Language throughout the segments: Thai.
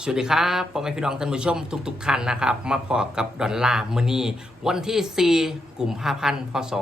สวัสดีครับพ่อแม่พี่น้องท่านผู้ชมทุกๆท่านนะครับ มาพอกับดอลลาร์มือนีวันที่ 4กลุ่มภาพันธ์พศ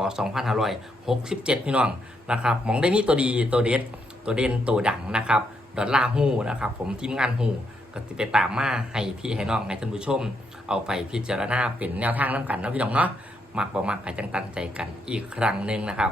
2567 พี่น้องนะครับมองได้มีตัวดีตัวเด็ดตัวเด่นตัวดังนะครับดอลลาร์หูนะครับผมทีมงานหูก็ติไปตามมาให้พี่ให้น้องให้ท่านผู้ชม เอาไปพิจารณาเป็นแนวทางน้ำกันนะพี่น้องเนาะมักบอกมักให้จังตันใจกันอีกครั้งหนึ่งนะครับ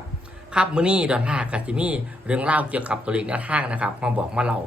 ครับมือนี้ดอลลาร์กับจิมี่เรื่องเล่าเกี่ยวกับตัวเลขแนวทางนะครับมาบอกมาเล่า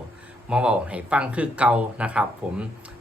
มาบอกให้ฟังคือเก่านะครับ ผม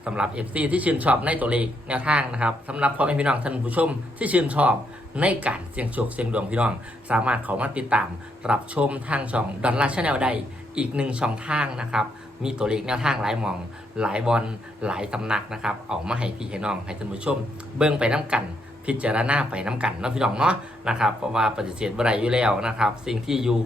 สำหรับ FC ที่ชื่นชอบในตัวเลขแนวทางนะครับสำหรับพ่อแม่พี่น้องท่านผู้ชมที่ชื่นชอบในการเสี่ยงโชคเสี่ยงดวงพี่น้อง สามารถเข้ามาติดตาม รับชมทางช่องดอนลาชแนลได้อีกหนึ่งช่องทางนะครับ มีตัวเลขแนวทางหลายหมอง หลายบอลหลายตำหนักนะครับเอามาให้พี่ให้น้องให้ท่านผู้ชม เบิ่งไปน้กัน พิจารณาไปน้กันเนาะพี่น้องเนาะนะครับเพราะว่าปฏิเสธบ่ได้อยู่แล้วนะครับ สิ่งที่อยู่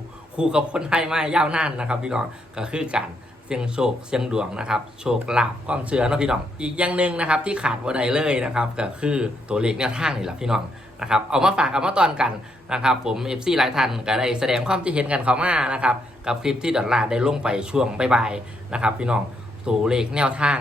คู่กับคนไทยมายาวนานนะครับ พี่น้องก็คือการ เสียงโชคเสียงดวงนะครับ โชคลาภความเชื่อเนาะพี่น้อง อีกอย่างหนึ่งนะครับที่ขาดว่าใดเลยนะครับก็คือตัวเลขแนวทางนี่แหละพี่น้องนะครับเอามาฝากเอามาตอนกันนะครับผม FC หลายท่านก็ได้แสดงความคิดเห็นกันเขามานะครับกับคลิปที่ดอลลาร์ได้ลงไปช่วงบ่ายๆนะครับพี่น้องตัวเลขแนวทาง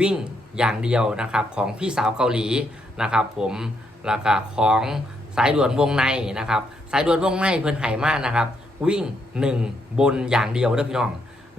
วิ่งอย่างเดียวนะครับของพี่สาวเกาหลีนะครับผมแล้วก็ของสายด่วนวงในนะครับสายด่วนวงในเพิ่นไหมากนะครับวิ่ง 1 บนอย่างเดียวเด้อพี่น้อง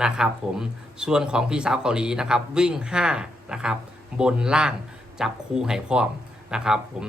นะครับผมส่วนของพี่สาวเกาหลีนะครับวิ่ง5นะครับบนล่างจับคู่ให้พร้อมนะครับผม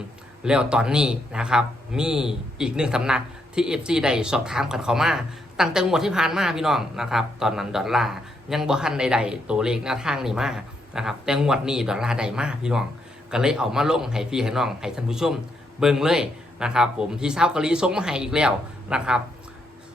แล้วตอนนี้นะครับมีอีกหนึ่งสำนักที่ FC ได้สอบถามกันเขามาตั้งแต่งวดที่ผ่านมาพี่น้องนะครับตอนนั้นดอลลาร์ยังบ่ทันใดๆตัวเลขแนวทางนี่มานะครับแต่งวดนี้ดอลลาร์ได้มากพี่น้อง ก็เลยเอามาลงให้พี่ให้น้องให้ท่านผู้ชมเบิ่งเลยนะครับผมพี่สาวเกาหลีส่งมาให้อีกแล้วนะครับ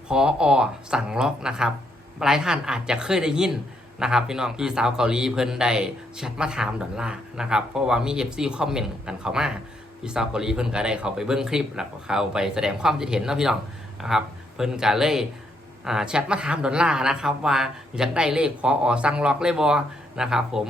พออสั่งล็อกนะครับ หลายท่านอาจจะเคยได้ยินนะครับพี่น้องพี่สาวเกาหลีเพิ่นได้แชทมาถามดอลลาร์นะครับเพราะว่ามี FC คอมเมนต์กันเข้ามาพี่สาวเกาหลีเพิ่นก็ได้เข้าไปเบิ่งคลิปแล้วก็เข้าไปแสดงความคิดเห็นนะพี่น้องนะครับเพิ่นก็เลยแชทมาถามดอลลาร์นะครับว่าอยากได้เลขพออสั่งล็อกเลยบ่นะครับผม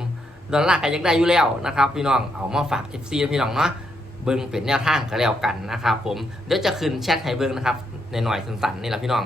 ดอลลาร์ก็อยากได้อยู่แล้วนะครับพี่น้องเอามาฝาก FC พี่น้องเนาะเบิ่งเป็นแนวทางก็แล้วกันนะครับผมเดี๋ยวจะขึ้นแชทให้เบิ่งนะครับในหน่อยสั้นๆนี่แหละพี่น้อง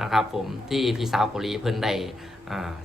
นะครับผมที่พี่สาวเกาหลีเพิ่นได้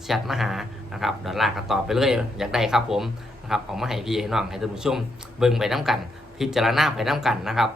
แชทมาหานะครับดอลลาร์ก็ตอบไปเลยอยากได้ครับผมนะครับเอามาให้พี่ให้น้องให้ท่านผู้ชมเบิ่งไปน้กัน พิจารณาไปน้กันนะครับ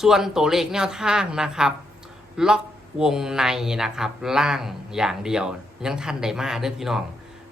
ส่วนตัวเลขแนวทางนะครับ ล็อกวงในนะครับล่างอย่างเดียว ยังท่านได้มาเด้อพี่น้อง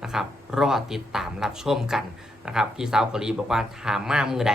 นะครับ รอติดตามรับชมกันนะครับพี่สาวเกาหลีบอกว่าถามมามือใด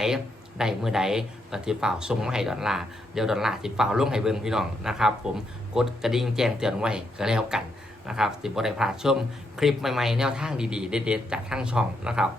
ได้เมื่อใดก็ที่เปล่าส่งมาให้ดอลลาร์เดี๋ยวดอลลาร์ที่เปล่าลงให้เบิ่งพี่น้องนะครับผมกดกระดิ่งแจ้งเตือนไว้ก็แล้วกันนะครับสิบได้พลาดชมคลิปใหม่ๆแนวทางดีๆเด็ดๆจากทางช่องนะครับ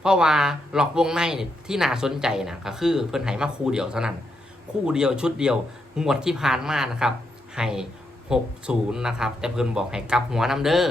เพราะว่าหลอกวงในเนี่ยที่น่าสนใจนะก็คือเพิ่นให้มาคู่เดียวเท่านั้น คู่เดียวชุดเดียวงวดที่ผ่านมานะครับให้60นะครับแต่เพิ่นบอกให้กลับหัวน้ำเด้อ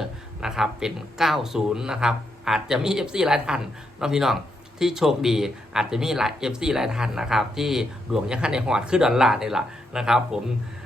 นะครับเป็น 90นะครับอาจจะมี FC หลายท่านน้องพี่น้อง ที่โชคดีอาจจะมีหลาย FC หลายท่านนะครับ ที่ดวงยังขั้นในหอดคือดอลลาร์นี่แหละนะครับ ผม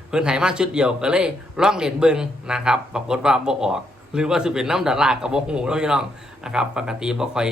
เพิ่นไทยมาชุดเดียวก็เลยล่องเหรียญเบิงนะครับ ปรากฏว่าบ่ออก หรือว่าสิเป็นน้ำดอลลาร์กับบ่หูแล้วพี่น้องนะครับ ปกติบ่ค่อย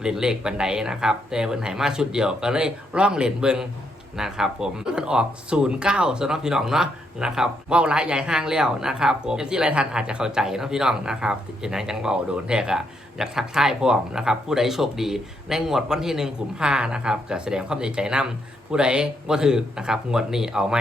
เล่นเลขปันไดนะครับ แต่เพิ่นไทยมาชุดเดียวก็เลยล่องเหรียญเบิง นะครับผมมันออก 09สำหรับพี่น้องเนาะนะครับว้าหลายใหญ่ห้างแล้วนะครับผมที่หลายท่านอาจจะเข้าใจเนาะพี่น้องนะครับเห็นหยังจังเว้าโดนแท้ก็อยากทักทายพร้อมนะครับผู้ใดโชคดีในงวดวันที่หนึ่งกุมภานะครับก็แสดงความดีใจนํผู้ใดบ่ถือนะครับงวดนี้เอาไหม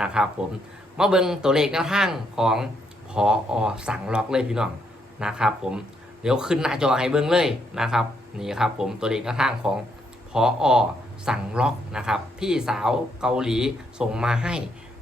นะครับผมมาเบิ่งตัวเลขแนวทางของพออสั่งล็อกเลยพี่น้องนะครับผมเดี๋ยวขึ้นหน้าจอให้เบิ่งเลยนะครับนี่ครับผมตัวเลขแนวทางของพออ สั่งล็อกนะครับพี่สาวเกาหลีส่งมาให้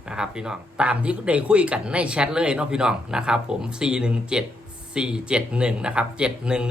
นะครับพี่น้องตามที่ได้คุยกันในแชทเลยเนาะพี่น้องนะครับผม 417 471นะครับ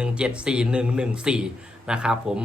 7117 4114นะครับผม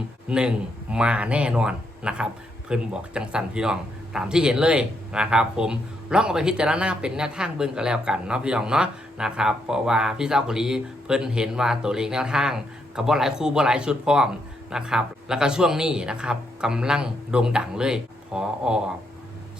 1 มาแน่นอนนะครับเพิ่นบอกจังสันพี่น้องตามที่เห็นเลยนะครับผมลองเอาไปพิจารณาเป็นแนวทางเบิ่งกันแล้วกันเนาะพี่น้องเนาะนะครับเพราะว่าพี่สาวเกาหลีเพิ่นเห็นว่าตัวเลขแนวทางกับบ่หลายคู่บ่หลายชุดพร้อม นะครับ แล้วก็ช่วงนี้นะครับกำลังโด่งดังเลยพออ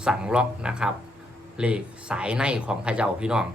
สั่งล็อกนะครับเลขสายในของพระเจ้าพี่น้อง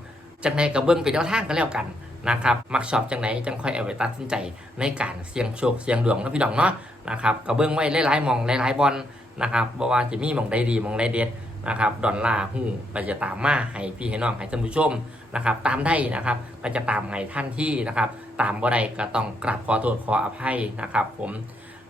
จากในกระเบื้องไปเดาทางกันแล้วกันนะครับ มักชอบจังไหนจังค่อยเอาไปตัดสินใจในการเสี่ยงโชคเสี่ยงดวงนะพี่น้องเนาะนะครับกระเบื้องไว้หลายๆมองหลายๆบอลนะครับบอกว่าจะมีมองใดดีมองใดเด็ด นะครับดอลลาร์หูก็จะตามมาให้พี่ให้น้องให้ท่านผู้ชมนะครับ ตามได้นะครับก็จะตามให้ท่านที่นะครับ ตามบ่ได้ก็ต้องกราบขอโทษขออภัยนะครับ ผม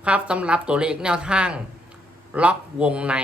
ครับสำหรับตัวเลขแนวทาง ล็อกวงใน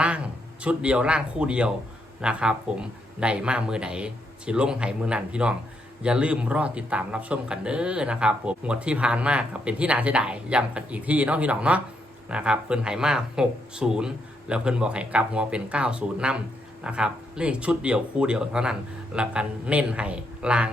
ล่างชุดเดียวล่างคู่เดียวนะครับ ผมได้มากมือไหนสิลงไห้มือนันพี่น้องอย่าลืมรอติดตามรับชมกันเด้อนะครับผมงวดที่ผ่านมาครับเป็นที่นาเสียดายย้ำกันอีกที่เนาะพี่น้องเนาะนะครับเพิ่นไห้มา60 แล้วเพิ่นบอกให้กลับหัวเป็น 90นำนะครับ เลขชุดเดียวคู่เดียวเท่านั้นแล้วกันเน้นให้ลาง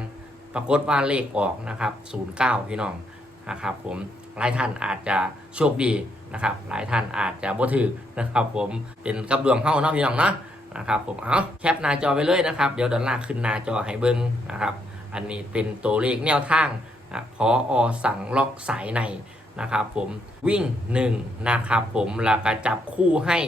ปรากฏว่าเลขออกนะครับ09 พี่น้องนะครับผมหลายท่านอาจจะโชคดีนะครับ หลายท่านอาจจะบ่ถือนะครับผมเป็นกับดวงเฮาเนาะพี่น้องเนาะนะครับผมเอาแคปหน้าจอไปเลยนะครับ เดี๋ยวดอลลาร์ขึ้นหน้าจอให้เบิ่งนะครับ อันนี้เป็นตัวเลขแนวทางนะพออสั่งล็อกสายใน นะครับผมวิ่ง 1 นะครับผมแล้วก็จับคู่ให้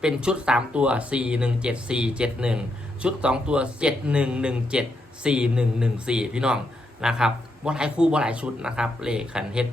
เป็นชุด 3 ตัว 4 1 7 4 7 1 ชุด 2 ตัว 7 1 1 7 4 1 1 4 พี่น้องนะครับบ่หลายคู่บ่หลายชุดนะครับเลขขันเฮ็ด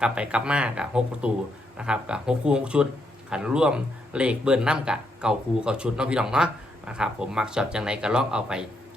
กลับไปกลับมากับ6ประตูนะครับกับ6คู่6ชุด ขันร่วมเลขเบิ้ลน้ำกับเก่าคู่เก่าชุดเนาะพี่น้องเนาะนะครับผมมักชอบจังไหนก็ลองเอาไป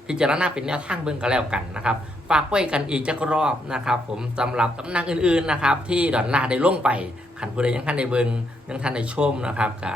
พิจารณาเป็นแนวทางเบิ่งก็แล้วกันนะครับ ฝากไว้กันอีกจักรอบนะครับ ผมสำหรับตำหนักอื่นๆนะครับ ที่ดอนลาได้ล่งไปขันผู้ใดยังท่านได้เบิงยังท่านได้ชมนะครับก็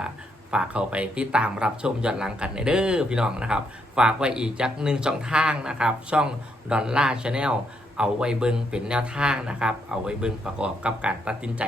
ฝากเข้าไปติดตามรับชมย้อนหลังกันในเด้อพี่น้องนะครับ ฝากไว้อีกจักหนึ่งช่องทางนะครับ ช่องดอนลาร์ชาแนลเอาไว้เบิงเป็นแนวทางนะครับ เอาไว้เบิงประกอบกับการตัดสินใจ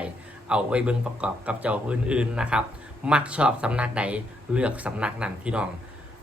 เอาไว้เบิงประกอบกับเจ้าอื่นๆนะครับ มักชอบสำนักใดเลือกสำนักนั้นพี่น้อง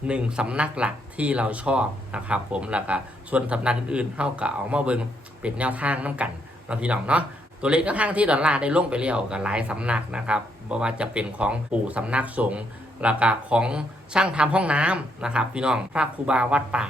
หนึ่งสำนักหลักที่เราชอบนะครับ ผมแล้วก็ส่วนสำนักอื่นๆเท่ากับเอามาเบิงเป็นแนวทางน้กันเนาพี่น้องเนาะตัวเลขแนวทางที่ดอลลาร์ได้ลงไปเรียวกับหลายสำนักนะครับบ่ว่าจะเป็นของปู่สำนักสงฆ์แล้วก็ของช่างทำห้องน้ำนะครับ พี่น้องพระครูบาวัดป่า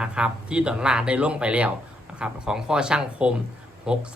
นะครับ ที่ดอลลาร์ได้ลงไปแล้วนะครับของพ่อช่างคม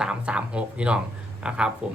6336 พี่น้องนะครับ ผม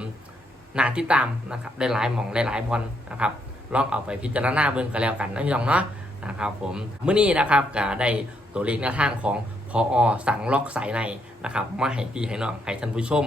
นาที่ตามนะครับได้หลายหม่องได้หลายบอลนะครับลองเอาไปพิจารณาเบิ่งกันแล้วกันนะพี่น้องเนาะ นะครับผมเมื่อนี้นะครับก็ได้ตัวเลขแนวทางของพออสั่งล็อกสายในนะครับมาให้พี่ให้น้องให้ท่านผู้ชม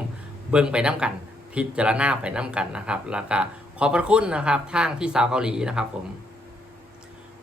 เบิ่งไปน้กัน พิจารณาไปน้กันนะครับ แล้วก็ขอบพระคุณนะครับทางพี่สาวเกาหลีนะครับผม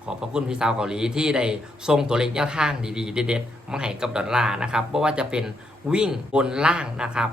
ขอบพระคุณพี่สาวเกาหลีที่ได้ส่งตัวเลขแนวทางดีๆ เด็ดๆมาให้กับดอลลาร์นะครับไม่ว่าจะเป็นวิ่งบนล่างนะครับ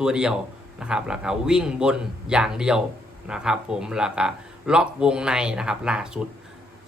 ตัวเดียวนะครับแล้วก็วิ่งบนอย่างเดียวนะครับ ผมแล้วก็ล็อกวงในนะครับล่าสุด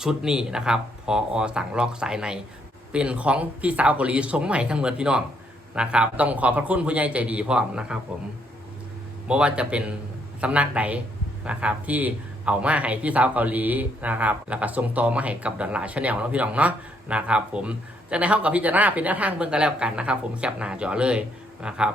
ชุดนี้นะครับพออสั่งล็อกสายในเป็นของพี่สาวเกาหลีสงใหม่ทั้งหมดพี่น้องนะครับ ต้องขอพระคุณผู้ใหญ่ใจดีพร้อมนะครับ ผมไม่ว่าจะเป็นสำนักใดนะครับ ที่เอามาให้พี่สาวเกาหลีนะครับ แล้วก็ส่งต่อมาให้กับดอลลาชาแนลเนาะพี่น้องเนาะนะครับ ผมจากในห้องกับพิจารณาเป็นแนวทางเบิ่งกันแล้วกันนะครับ ผมแคปหน้าจอเลยนะครับ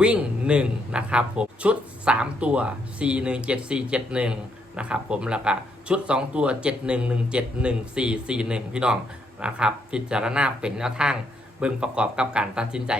วิ่ง1นะครับผมชุด 3 ตัว 4 1 7 4 7 1 นะครับผมแล้วก็ชุด 2 ตัว 7 1 1 7 1 4 4 1 พี่น้องนะครับพิจารณาเป็นแนวทางเบิ่งประกอบกับการตัดสินใจ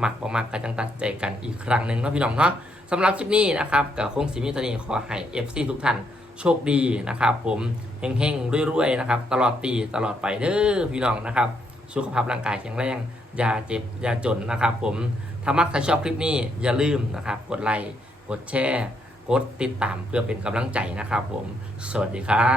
หมักบ่มักก็จังตัดสินใจกันอีกครั้งหนึ่งเนาะพี่น้องเนาะสำหรับคลิปนี้นะครับกับคงสิมีตวนี้ขอให้ FC ทุกท่านโชคดีนะครับ ผมเฮงๆรวยๆนะครับ ตลอดปีตลอดไปเด้อพี่น้องนะครับสุขภาพร่างกายแข็งแรงอย่าเจ็บอย่าจนนะครับ ผมถ้ามักถ้าชอบคลิปนี้อย่าลืมนะครับ กดไลค์กดแชร์ กดติดตามเพื่อเป็นกำลังใจนะครับผม สวัสดีครั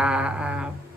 บ